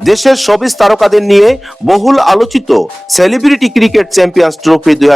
দেশের সবিজ তারকাদের নিয়ে বহুল আলোচিত সেলিব্রিটি ক্রিকেট চ্যাম্পিয়ন্স ট্রফি দুই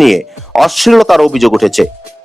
নিয়ে অশ্লীলতার অভিযোগ উঠেছে।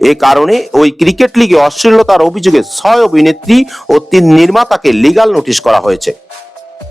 এ কারণে ওই ক্রিকেট লিগে অশ্লীলতার অভিযোগে ছয় অভিনেত্রী ও তিন নির্মাতাকে লিগাল নোটিশ করা হয়েছে।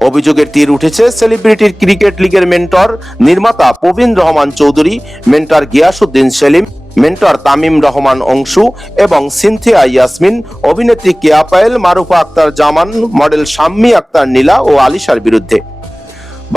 অভিযোগের তীর উঠেছে সেলিব্রিটির ক্রিকেট লিগের মেন্টর, নির্মাতা প্রবীণ রহমান চৌধুরী, মেন্টর গিয়াসুদ্দিন সেলিম মেন্টর তামিম রহমান অংশু এবং সিনথিয়া ইয়াসমিন, অভিনেত্রী কেয়া পায়েল, মারুফা আক্তার জামান, মডেল শাম্মী আক্তার নীলা ও আলিশার বিরুদ্ধে।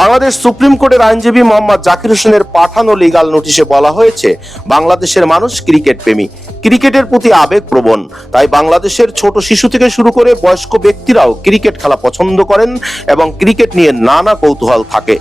বাংলাদেশ সুপ্রিম কোর্টের আইনজীবী মোহাম্মদ জাকির হোসেনের পাঠানো লিগাল নোটিশে বলা হয়েছে, বাংলাদেশের মানুষ ক্রিকেট প্রেমী। ক্রিকেটের প্রতি আবেগপ্রবণ তাই বাংলাদেশের ছোট শিশু থেকে শুরু করে বয়স্ক ব্যক্তিরাও ক্রিকেট খেলা পছন্দ করেন এবং ক্রিকেট নিয়ে নানা কৌতূহল থাকে।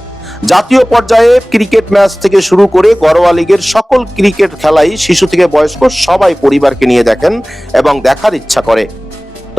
জাতীয় পর্যায়ে ক্রিকেট ম্যাচ থেকে শুরু করে ঘরোয়া লিগের সকল ক্রিকেট খেলাই শিশু থেকে বয়স্ক সবাই পরিবারকে নিয়ে দেখেন এবং দেখার ইচ্ছা করে।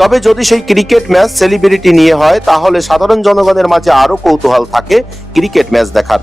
তবে যদি সেই ক্রিকেট ম্যাচ সেলিব্রিটি নিয়ে হয়, তাহলে সাধারণ জনগণের মাঝে আরও কৌতূহল থাকে ক্রিকেট ম্যাচ দেখার।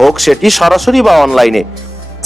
হোক সেটি সরাসরি বা অনলাইনে।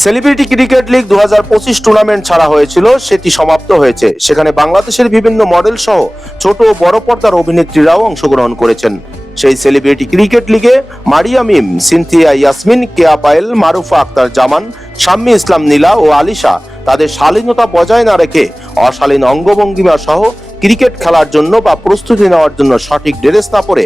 সেলিব্রিটি ক্রিকেট লিগ দু হাজার পঁচিশ টুর্নামেন্ট ছাড়া হয়েছিল, সেটি সমাপ্ত হয়েছে। সেখানে বাংলাদেশের বিভিন্ন মডেল সহ ছোট ও বড় পর্দার অভিনেত্রীরাও অংশগ্রহণ করেছেন। সেই সেলিব্রিটি ক্রিকেট লিগে মারিয়া মিম, সিনথিয়া ইয়াসমিন, কেয়া পায়েল, মারুফা আক্তার জামান, শাম্মী ইসলাম নীলা ও আলিশা তাদের শালীনতা বজায় না রেখে অশালীন অঙ্গভঙ্গিমা সহ ক্রিকেট খেলার জন্য বা প্রস্তুতি নেওয়ার জন্য সঠিক ড্রেস না পরে,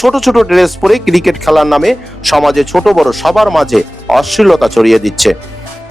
ছোট ছোট ড্রেস পরে ক্রিকেট খেলার নামে সমাজে ছোট বড় সবার মাঝে অশ্লীলতা ছড়িয়ে দিচ্ছে।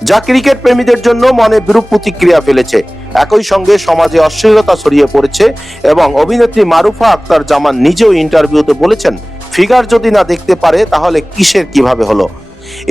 যা ক্রিকেট প্রেমীদের জন্য মনে বিরূপ প্রতিক্রিয়া ফেলেছে। একই সঙ্গে সমাজে অশ্লীলতা ছড়িয়ে পড়েছে এবং অভিনেত্রী মারুফা আক্তার জামান নিজেও ইন্টারভিউতে বলেছেন, ফিগার যদি না দেখতে পারে, তাহলে কিসের কীভাবে হলো?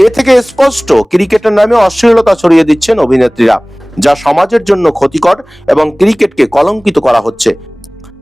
এ থেকে স্পষ্ট, ক্রিকেটের নামে অশ্লীলতা ছড়িয়ে দিচ্ছেন অভিনেত্রীরা, যা সমাজের জন্য ক্ষতিকর এবং ক্রিকেটকে কলঙ্কিত করা হচ্ছে।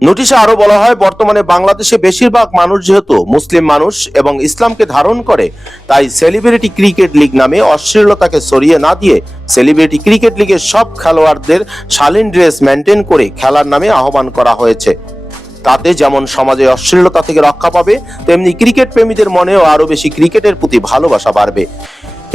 নোটিশে আরও বলা হয়, বর্তমানে বাংলাদেশে বেশিরভাগ মানুষ যেহেতু মুসলিম মানুষ এবং ইসলামকে ধারণ করে, তাই সেলিব্রিটি ক্রিকেট লিগ নামে অশ্লীলতাকে সরিয়ে না দিয়ে সেলিব্রিটি ক্রিকেট লিগের সব খেলোয়াড়দের শালীন ড্রেস মেনটেন করে খেলার নামে আহ্বান করা হয়েছে। তাতে যেমন সমাজে অশ্লীলতা থেকে রক্ষা পাবে, তেমনি ক্রিকেট প্রেমীদের মনেও আরও বেশি ক্রিকেটের প্রতি ভালোবাসা বাড়বে।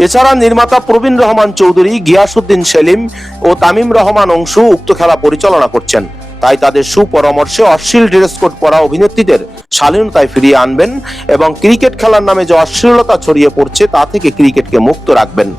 এছাড়া নির্মাতা প্রবীণ রহমান চৌধুরী গিয়াসুদ্দিন সেলিম ও তামিম রহমান অংশু উক্ত খেলা পরিচালনা করছেন। তাই তাদের সুপরামর্শে অশ্লীল ড্রেস কোড পরা অভিনেত্রীদের শালীনতায় ফিরিয়ে আনবেন এবং ক্রিকেট খেলার নামে যে অশ্লীলতা ছড়িয়ে পড়ছে তা থেকে ক্রিকেটকে মুক্ত রাখবেন।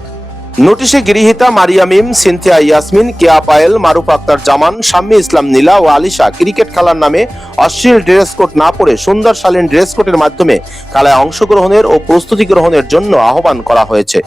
নোটিশে গৃহীতা মারিয়া মিম, সিনথিয়া ইয়াসমিন, কেয়া পায়েল, মারুফ আক্তার জামান, শাম্মী ইসলাম নীলা ও আলিশা ক্রিকেট খেলার নামে অশ্লীল ড্রেস কোড না পরে সুন্দর শালীন ড্রেস কোডের মাধ্যমে খেলায় অংশগ্রহণের ও প্রস্তুতি গ্রহণের জন্য আহ্বান করা হয়েছে।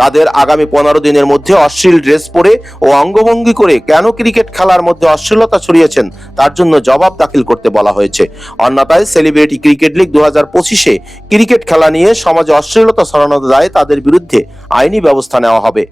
তাদের আগামী পনেরো দিনের মধ্যে অশ্লীল ড্রেস পরে ও অঙ্গভঙ্গি করে কেন ক্রিকেট খেলার মধ্যে অশ্লীলতা ছড়িয়েছেন, তার জন্য জবাব দাখিল করতে বলা হয়েছে। অন্যথায় সেলিব্রিটি ক্রিকেট লিগ দু হাজার পঁচিশে ক্রিকেট খেলা নিয়ে সমাজে অশ্লীলতা ছড়ানোর দায়ে তাদের বিরুদ্ধে আইনি ব্যবস্থা নেওয়া হবে।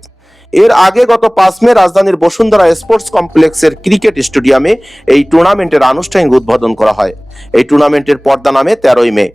এর আগে গত পাঁচ মে রাজধানীর বসুন্ধরা স্পোর্টস কমপ্লেক্সের ক্রিকেট স্টেডিয়ামে এই টুর্নামেন্টের আনুষ্ঠানিক উদ্বোধন করা হয়। এই টুর্নামেন্টের পর্দা নামে তেরোই মে।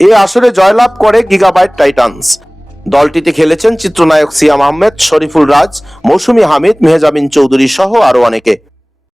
এ আসরে জয়লাভ করে গিগাবাইট টাইটান্স। দলটিতে খেলেছেন চিত্রনায়ক সিয়াম আহমেদ শরীফুল রাজ মৌসুমী হামিদ মেহজাবিন চৌধুরী সহ আরও অনেকে।